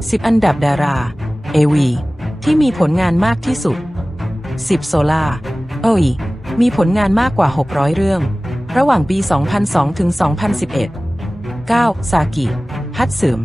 10 อันดับดารา AV ที่มีผลงานมากที่สุด 10 โซล่าเอ้ยมีผลงานมากกว่า 600 เรื่อง ระหว่างปี 2002 ถึง 2011 9. ซากิ ฮัตสึม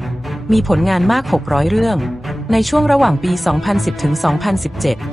มีผลงานมาก 600 เรื่อง ในช่วงระหว่างปี 2010 ถึง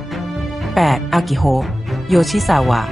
2017 8. อากิโฮ โยชิซาวะ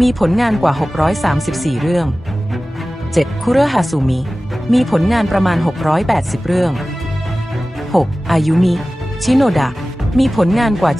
มีผลงานกว่า 634 เรื่อง 7. คุเรฮาซูมิ มีผลงานประมาณ 680 เรื่อง 6. อายุมิ ชิโนดะ มีผลงานกว่า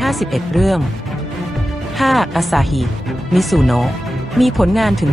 751 เรื่อง 5. อาซาฮิ มิซุโนะ มีผลงานถึง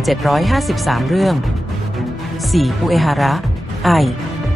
753 เรื่อง 4. อุเอฮาระ ไอ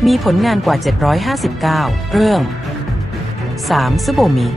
มีผลงานกว่า 759 เรื่อง 3. ซึโบมิ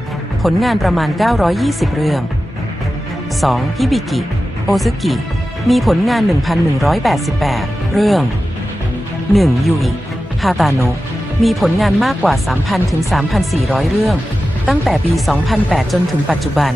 ผลงานประมาณ 920 เรื่อง 2. ฮิบิกิ โอซึกิ มีผลงาน 1,188 เรื่อง 1. ยูอิฮาตาโนะ มีผลงานมากกว่า 3,000 ถึง 3,400 เรื่อง ตั้งแต่ปี 2008 จนถึงปัจจุบัน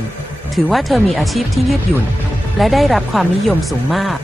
ถือว่าเธอมีอาชีพที่ยืดหยุ่น และได้รับความนิยมสูงมาก